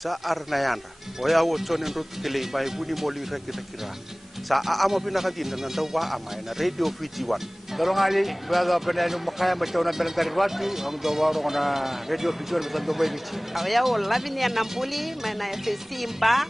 sa arnayanda oya wo chonen rut kele bai buni moli rakira kira sa a ama pinakatin na dawa ama na radio fiji one Kalau ngali baga penenu makaya macam na belang tari wati ang dawa ro na radio visual betul do bai bici. Awya o labini nambuli mena simba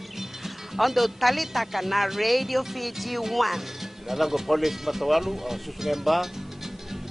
ondo talitaka na radio Fiji 1. Dalam ko polis matawalu susu emba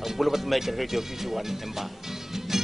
ang bulu bat mai radio Fiji one emba.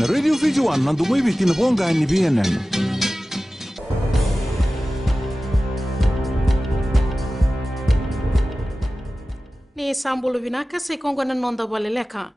Na Radio Fiji One nandumoi biti na bonga ni BNN. Ni sambulu vinaka se kongo na nonda waleleka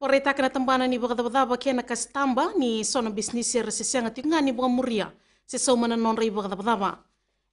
ore taka na tambana ni bagdabadaba kena kastamba ni sona business ya resesianga tinga ni buga muria se soma na nonra i bagdabadaba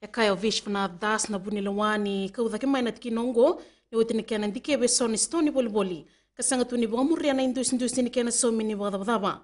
e kayo vish fana das na buni lawani kauda ke maina tiki nongo ni wote ni kena ndike be sona stoni boli boli kasanga tu ni buga muria na indus indus ni kena somi ni bagdabadaba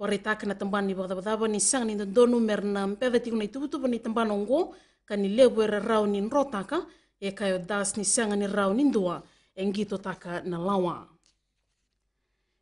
ore taka na tambana ni bagdabadaba ni sang ni ndonu merna mpeda tiku na itubutubu ni tambana ongo kani lebu era rau ni nrotaka e kayo das ni sanga ni rau ni ndua engito taka na lawa.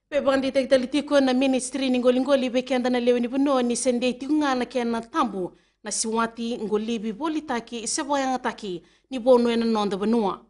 Pe bandi tek tali tiko na ministry ni ngolingoli be kenda na lewe ni buno ni sende tikunga na kena tambu na siwati ngolibi boli taki sebo yang taki ni bono ena nonda benua.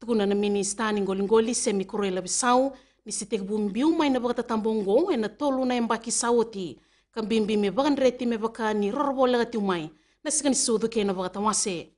Tukuna na minista ni ngolingoli semi kurela bisau ni sitek bumbiu mai na bakata tambongo ena tolu na embaki sauti kambimbi me bakan reti me baka ni rorbola gati umai na sikani sudu kena bakata wase.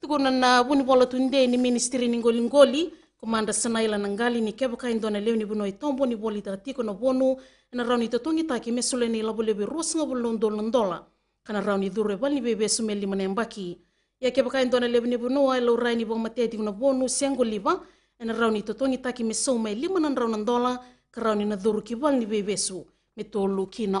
Tukuna na buni bola tunde ni ministry ni ngolingoli komanda sanaila nangali ni keba kain dona ni buno i tombo ni boli ta tiko na bonu na rauni to tongi ta ki mesule ni labo lebe ros nga bulon dolan dola kana rauni dure bal ni bebe sumeli mane mbaki. Ya keba kain dona ni buno ai lo rai ni bong mate tiko na bonu sengo liba na rauni to tongi ta ki meso mai lima nan raunan dola ka rauni na duru ki bal ni bebe su metolu kina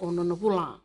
ono na bula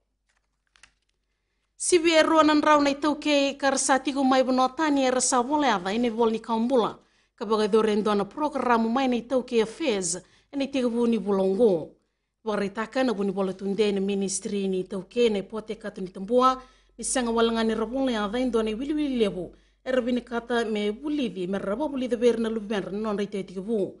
siberoana ny raonay tauke karasatigo maibonao tany e rasavoleava enay volnikambola kabagadorendoana programo mainay tauke afez enay tegavoni bolongo varitaka navoni bolatundei na ministri ni tauke nay pote kato ni tambua ni sanga walangani ravoleava endoanay wiliwili levo eravini kata me bulivi me rava bulivi verina luvimenra nonrai teitigavu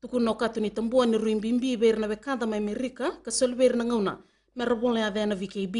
tukunao kato ni tambua ni ruimbimbi verina vekada mai merika kasol verina ngauna me ravoleava na vkb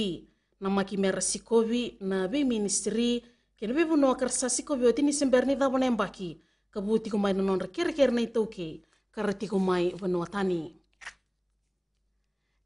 namaki mera sikobi na be ministri kene be buno kar sa sikobi otini semberni da bone mbaki. Kabuti ko mai non ker ker nei toke karati ko mai buno tani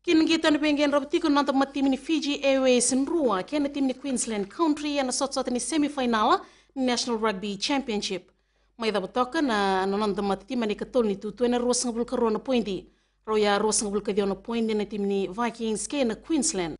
kin gi tan pengen rob tiko non tam tim ni Fiji Airways nrua ken tim ni Queensland Country and sot sot ni semifinala National Rugby Championship. Mai da botoka na non tam tim ni katol ni tu tu na rosang bul karona pointi Roya rosang bul kadiona pointi na tim ni Vikings kē na Queensland.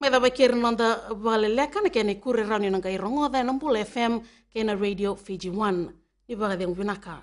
Mai dha kere nanda wale lekana kene kure rani nanga i rongo na mbula FM kena Radio Fiji 1. Ni baga dengu vinaka.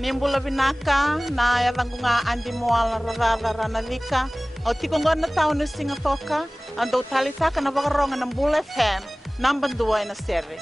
Nimbula vinaka na ya vangunga andi moala radhadha ranadhika. Au tikongona taunu singa toka. Andou talisaka na wakaronga na mbula FM. Namba 2 na sere.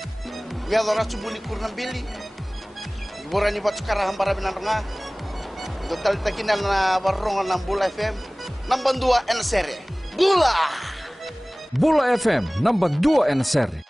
Ya dhoratu buni kurna mbili. Bora ni batu kara hambara binaranga. Total takina na warronga na Bula FM. Number 2 en sere. Bula! Bula FM namba 2 en seri.